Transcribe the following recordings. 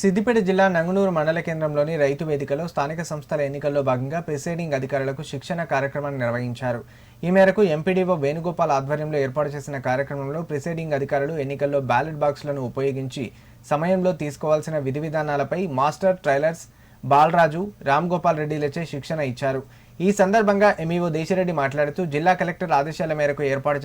సిద్దిపేట జిల్లా నంగునూరు మండల కేంద్రంలోని రైతు వేదికలో స్థానిక సంస్థల ఎన్నికల్లో భాగంగా ప్రిసైడింగ్ అధికారులకు శిక్షణ కార్యక్రమాన్ని నిర్వహించారు. ఈ మేరకు ఎంపీడీఓ వేణుగోపాల్ ఆధ్వర్యంలో ఏర్పాటు చేసిన కార్యక్రమంలో ప్రిసైడింగ్ అధికారులు ఎన్నికల్లో బ్యాలెట్ బాక్సులను ఉపయోగించి సమయంలో తీసుకోవాల్సిన విధి విధానాలపై మాస్టర్ ట్రైలర్స్ బాలరాజు రామ్ గోపాల్ రెడ్డిలచే శిక్షణ ఇచ్చారు. ఈ సందర్భంగా ఎంఈఓ దేశిరెడ్డి మాట్లాడుతూ జిల్లా కలెక్టర్ ఆదేశాల మేరకు ఏర్పాటు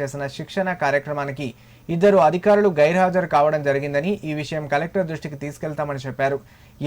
చేసిన శిక్షణ కార్యక్రమానికి ఇద్దరు అధికారులు గైర్హాజరు కావడం జరిగిందని ఈ విషయం కలెక్టర్ దృష్టికి తీసుకెళ్తామని చెప్పారు.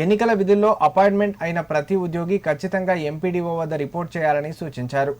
ఎన్నికల విధుల్లో అపాయింట్మెంట్ అయిన ప్రతి ఉద్యోగి ఖచ్చితంగా ఎంపీడీఓ వద్ద రిపోర్ట్ చేయాలని సూచించారు.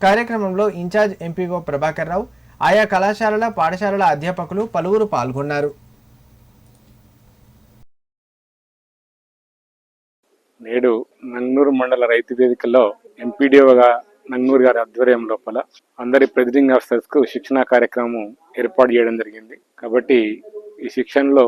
కార్యక్రమంలో ఇన్ఛార్జ్ ఎంపీఓ ప్రభాకర్ రావు ఆయా కళాశాలల పాఠశాలల అధ్యాపకులు పలువురు పాల్గొన్నారు. నేడు నన్నూరు మండల రైతు వేదికలో ఎంపీడీఓగా నంగూరు గారి ఆధ్వర్యం లోపల అందరి ప్రెసిడింగ్ ఆఫీసర్స్కు శిక్షణా కార్యక్రమం ఏర్పాటు చేయడం జరిగింది. కాబట్టి ఈ శిక్షణలో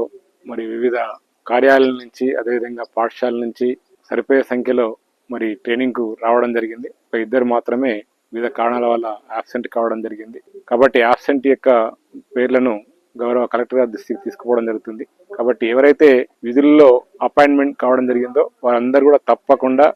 మరి వివిధ కార్యాలయాల నుంచి అదేవిధంగా పాఠశాల నుంచి సరిపోయే సంఖ్యలో మరి ట్రైనింగ్కు రావడం జరిగింది. ఒక ఇద్దరు మాత్రమే వివిధ కారణాల వల్ల ఆబ్సెంట్ కావడం జరిగింది. కాబట్టి ఆబ్సెంట్ యొక్క పేర్లను గౌరవ కలెక్టర్ గారి దృష్టికి తీసుకుపోవడం జరుగుతుంది. కాబట్టి ఎవరైతే విధుల్లో అపాయింట్మెంట్ కావడం జరిగిందో వారందరూ కూడా తప్పకుండా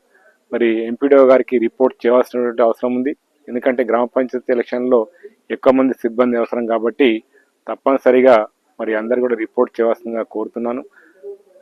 మరి ఎంపీడీఓ గారికి రిపోర్ట్ చేయవలసినటువంటి అవసరం ఉంది. ఎందుకంటే గ్రామ పంచాయతీ ఎలక్షన్లో ఎక్కువ మంది సిబ్బంది అవసరం కాబట్టి తప్పనిసరిగా మరి అందరు కూడా రిపోర్ట్ చేయాల్సిందిగా కోరుతున్నాను.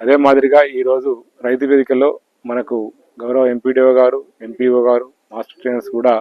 అదే మాదిరిగా ఈరోజు రైతు వేదికలో మనకు గౌరవ ఎంపీడీఓ గారు ఎంపీఓ గారు మాస్టర్ ట్రైనర్స్ కూడా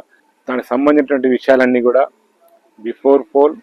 దానికి సంబంధించినటువంటి విషయాలన్నీ కూడా before poll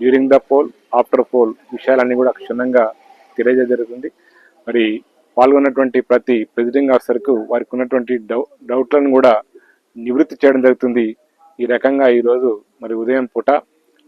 during the poll after poll విషయాలన్నీ కూడా క్షుణ్ణంగా తెలియజేయడం జరుగుతుంది. మరి పాల్గొన్నటువంటి ప్రతి ప్రెసిడింగ్ ఆఫీసర్కు వారికి ఉన్నటువంటి డౌ డౌట్లను కూడా నివృత్తి చేయడం జరుగుతుంది. ఈ రకంగా ఈరోజు మరి ఉదయం పూట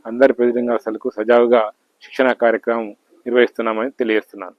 అందరి ప్రెసిడింగ్ ఆఫీసర్లకు సజావుగా శిక్షణ కార్యక్రమం నిర్వహిస్తున్నామని తెలియజేస్తున్నాను.